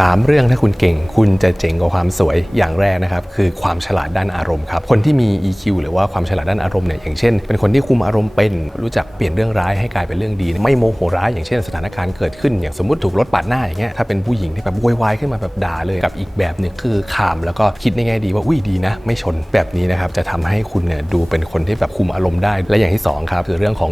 3 เรื่องถ้าคุณเก่ง คุณจะเจ๋งกว่าความสวยอย่างแรกนะครับคือความฉลาดด้านอารมณ์ครับคนที่มี EQ หรือว่าความฉลาดด้านอารมณ์เนี่ยอย่างเช่น เป็นคนที่คุมอารมณ์เป็นรู้จักเปลี่ยนเรื่องร้ายให้กลายเป็นเรื่องดี ไม่โมโหร้ายอย่างเช่นสถานการณ์เกิดขึ้น อย่างสมมติถูกรถปาดหน้าอย่างเงี้ยถ้าเป็นผู้หญิงที่แบบโวยวายขึ้นมาแบบด่าเลยกับอีกแบบหนึ่งคือขามแล้วก็คิดในแง่ดีว่าอุ้ยดีนะ ไม่ชนแบบนี้นะครับจะทำให้คุณเนี่ยดูเป็นคนที่แบบคุมอารมณ์ได้ และอย่างที่สองครับคือเรื่องของ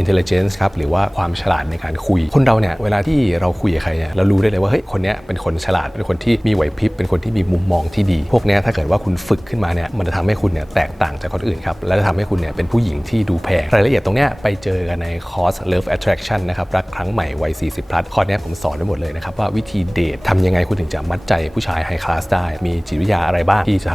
intelligence ครับหรือว่าความฉลาดในการคุย คนเราเนี่ยเวลาที่เราคุยกับใครเนี่ยเรารู้ได้เลยว่าเฮ้ยคนเนี้ยเป็นคนฉลาดเป็นคนที่มีไหวพริบ เป็นคนที่มีมุมมองที่ดี พวกนี้ถ้าเกิดว่าคุณฝึกขึ้นมาเนี่ยมันจะทำให้คุณเนี่ยแตกต่างจากคนอื่นครับ และจะทำให้คุณเนี่ยเป็นผู้หญิงที่ดูแพง รายละเอียดตรงเนี้ยไปเจอกันในคอร์ส Love Attraction นะครับ รักครั้งใหม่วัย 40 plus คอร์สเนี้ยผมสอนไว้หมดเลยนะครับว่าวิธีเดททำยังไงคุณถึงจะมัดใจผู้ชายไฮคลาสได้ มีจิตวิทยาอะไรบ้างที่จะท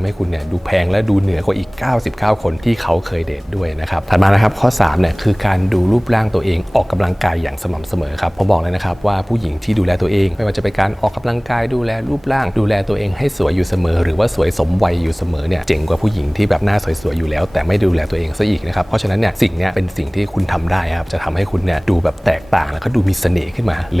ำให้คุณเนี่ยดูแพงและดูเหนือกว่าอีก 99 คนที่เขาเคยเดทด้วยนะครับถัดมานะครับข้อ3เนี่ยคือการดูรูปร่างตัวเองออกกำลังกายอย่างสม่ำเสมอครับผมบอกเลยนะครับว่าผู้หญิงที่ดูแลตัวเองไม่ว่าจะเป็นการออกกำลังกายดูแลรูปร่าง ดูแลตัวเองให้สวยอยู่เสมอ หรือว่าสวยสมวัยอยู่เสมอเนี่ยเจ๋งกว่าผู้หญิงที่แบบหน้าสวยๆอยู่แล้ว แต่ไม่ดูแลตัวเองซะอีกนะครับเพราะฉะนั้นเนี่ยสิ่งเนี้ยเป็นสิ่งที่คุณทำได้ครับจะทำให้คุณเนี่ยดูแบบแตกต่างแล้วก็ดูมีเสน่ห์ขึ้นมาเ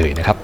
ลยนะครับ